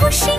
खुशी